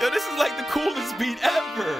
Yo, this is like the coolest beat ever.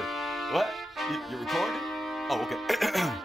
What? You, you recording? Oh, okay.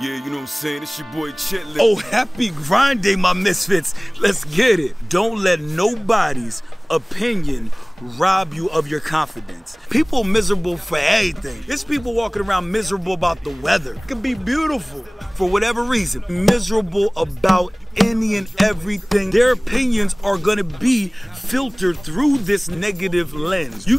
Yeah, you know what I'm saying? It's your boy Chitlin. Oh, happy grind day, my misfits. Let's get it. Don't let nobody's opinion rob you of your confidence. People miserable for anything. It's people walking around miserable about the weather. It can be beautiful for whatever reason. Miserable about any and everything. Their opinions are gonna be filtered through this negative lens. You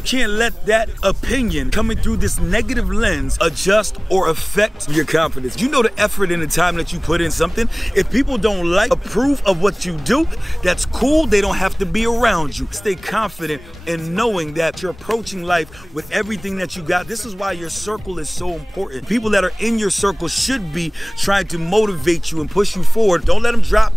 can't let that opinion coming through this negative lens adjust or affect your confidence. You know the effort and the time that you put in something. If people don't like, approve of what you do, that's cool. They don't have to be around you. Stay confident knowing that you're approaching life with everything that you got. This is why your circle is so important. People that are in your circle should be trying to motivate you and push you forward. Don't let them drop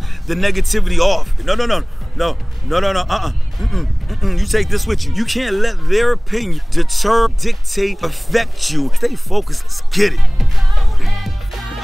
the negativity off. No, no, no, no, no, no, no, uh-uh. Mm-mm, mm-mm. You take this with you. You can't let their opinion deter, dictate, affect you. Stay focused. Let's get it.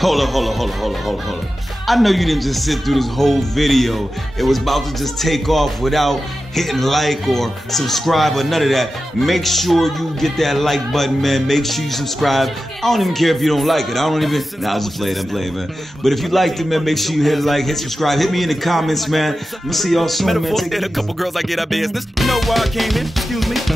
Hold up, hold up, hold up, hold up, hold up, hold up. I know you didn't just sit through this whole video. It was about to just take off without hitting like or subscribe or none of that. Make sure you get that like button, man. Make sure you subscribe. I don't even care if you don't like it. I don't even. Nah, I just playing, I'm playing, man. But if you liked it, man, make sure you hit like, hit subscribe. Hit me in the comments, man. I'm gonna see y'all soon, man. Take and a couple girls I get a business. You know why I came in? Excuse me,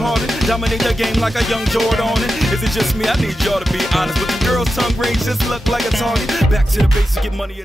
pardon. Dominate the game like a young Jordan Is it just me? I need y'all to be honest. But the girls' tongue rings just look like a target. Back to the basics, get money.